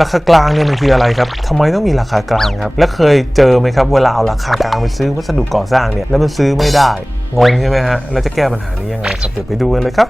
ราคากลางเนี่ยมันคืออะไรครับทำไมต้องมีราคากลางครับ และเคยเจอไหมครับ เวลาเอาราคากลางไปซื้อวัสดุก่อสร้างเนี่ยแล้วมันซื้อไม่ได้ งงใช่ไหมฮะ แล้วจะแก้ปัญหานี้ยังไงครับ เดี๋ยวไปดูกันเลยครับ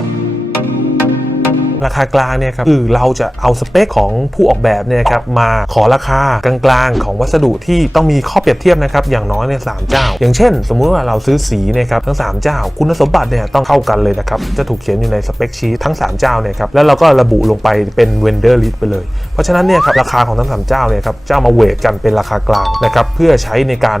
ราคากลางเนี่ยครับคือเราจะเอาสเปคของผู้ออกแบบเนี่ยครับมาขอราคากลางๆ ของวัสดุที่ต้องมีข้อเปรียบเทียบนะครับอย่างน้อยเนี่ยสามเจ้า อย่างเช่น สมมุติว่าเราซื้อสีเนะครับทั้ง 3 เจ้า คุณสมบัติเนี่ยต้องเข้ากันเลยนะครับจะถูกเขียนอยู่ในสเปคชีททั้ง 3 เจ้าเนี่ยครับแล้วเราก็ระบุลงไปเป็น vendor list ไปเลย เพราะฉะนั้นเนี่ยครับราคาของทั้ง3เจ้าเนี่ยครับเจ้ามาเวทกันเป็นราคากลางนะครับเพื่อใช้ในการ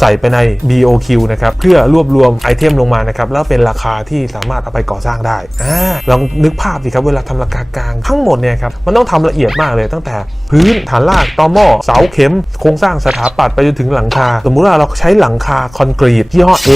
ใส่ไปใน BOQ นะครับเพื่อรวบรวมไอเทมลงมานะครับแล้วเป็นราคาที่สามารถเอาไปก่อสร้างได้อ่าลองนึกภาพสิครับเวลาทำราคากลางทั้งหมดเนี่ยครับมันต้องทำละเอียดมากเลยตั้งแต่พื้นฐานรากตอหม้อเสาเข็ม โครงสร้างสถาปัตย์ไปจนถึงหลังคา สมมุติว่าเราใช้หลังคาคอนกรีตยี่ห้อ A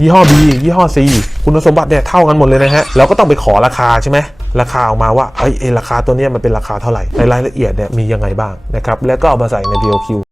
ยี่ห้อ B ยี่ห้อ C คุณสมบัติเนี่ยเท่ากันหมดเลยนะฮะเราก็ต้องไปขอราคาใช่ไหมราคาออกมาว่าเอ้ยเอ้ยราคาตัวเนี้ยมันเป็นราคาเท่าไหร่ในรายละเอียดเนี่ยมียังไงบ้างนะครับแล้วก็เอามาใส่ใน BOQ